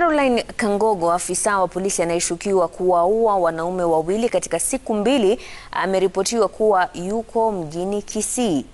Caroline Kangogo, afisa wa polisi anayeshukiwa kuwaua wanaume wawili katika siku mbili, ameripotiwa kuwa yuko mjini Kisii.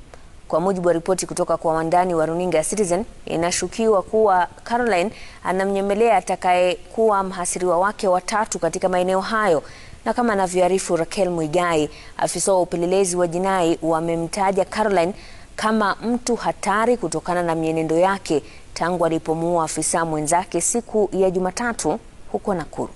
Kwa mujibu wa ripoti kutoka kwa wandani wa runinga ya Citizen, inashukiwa kuwa Caroline anamnyemelea atakayekuwa mhasiriwa wake watatu katika maeneo hayo. Na kama anavyoarifu Raquel Mwigai, afisa wa upelelezi wa jinai wamemtaja Caroline kama mtu hatari kutokana na mienendo yake tangu alipomuua afisa mwenzake siku ya Jumatatu huko Nakuru.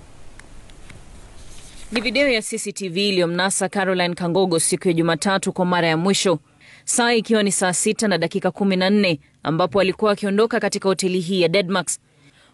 Ni video ya CCTV iliyomnasa Caroline Kangogo siku ya Jumatatu kwa mara ya mwisho, saa ikiwa ni saa sita na dakika kumi na nne ambapo alikuwa akiondoka katika hoteli hii ya Dedmax.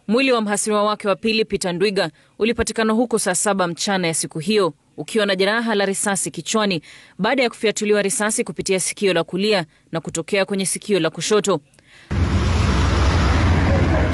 Mwili wa mhasiriwa wake wa pili Peter Ndwiga ulipatikana huko saa saba mchana ya siku hiyo ukiwa na jeraha la risasi kichwani baada ya kufiatuliwa risasi kupitia sikio la kulia na kutokea kwenye sikio la kushoto.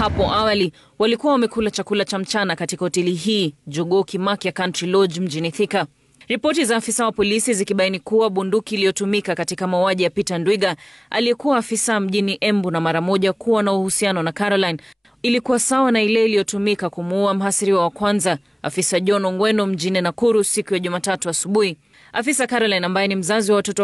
Hapo awali walikuwa wamekula chakula cha mchana katika hoteli hii Jogoo Kimakia Country Lodge mjini Thika. Ripoti za afisa wa polisi zikibaini kuwa bunduki iliyotumika katika mauaji ya Peter Ndwiga aliyekuwa afisa mjini Embu na mara moja kuwa na uhusiano na Caroline ilikuwa sawa na ile iliyotumika kumuua mhasiriwa wa kwanza afisa John Ongweno mjini Nakuru siku ya Jumatatu asubuhi. Afisa Caroline ambaye ni mzazi wa watoto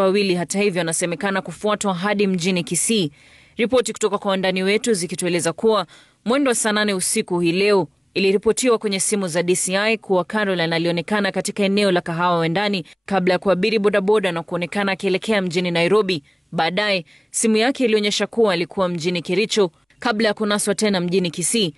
wawili, hata hivyo, anasemekana kufuatwa hadi mjini Kisii. Ripoti kutoka kwa wandani wetu zikitueleza kuwa mwendo wa saa nane usiku hii leo iliripotiwa kwenye simu za DCI kuwa Caroline alionekana katika eneo la kahawa Wendani kabla ya kuabiri bodaboda na kuonekana akielekea mjini Nairobi. Baadaye simu yake ilionyesha kuwa alikuwa mjini Kericho kabla ya kunaswa tena mjini Kisii.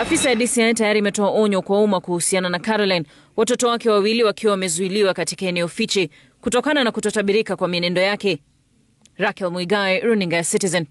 Afisa ya DCI tayari imetoa onyo kwa umma kuhusiana na Caroline, watoto wake wawili wakiwa wamezuiliwa katika eneo fiche kutokana na kutotabirika kwa mienendo yake. Raquel Muigai, runinga ya Citizen.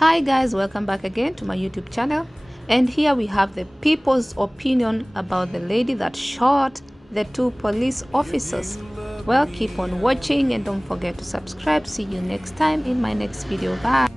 Hi guys, welcome back again to my YouTube channel. And here we have the people's opinion about the lady that shot the two police officers. Well, keep on watching and don't forget to subscribe. See you next time in my next video. Bye.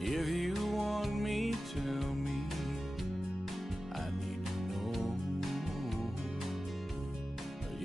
If you want me, tell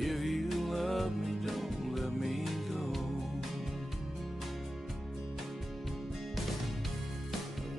If you love me, don't let me go.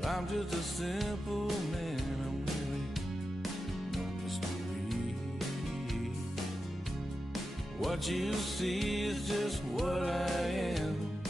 I'm just a simple man, I'm really no mystery. What you see is just what I am.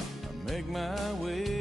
I make my way.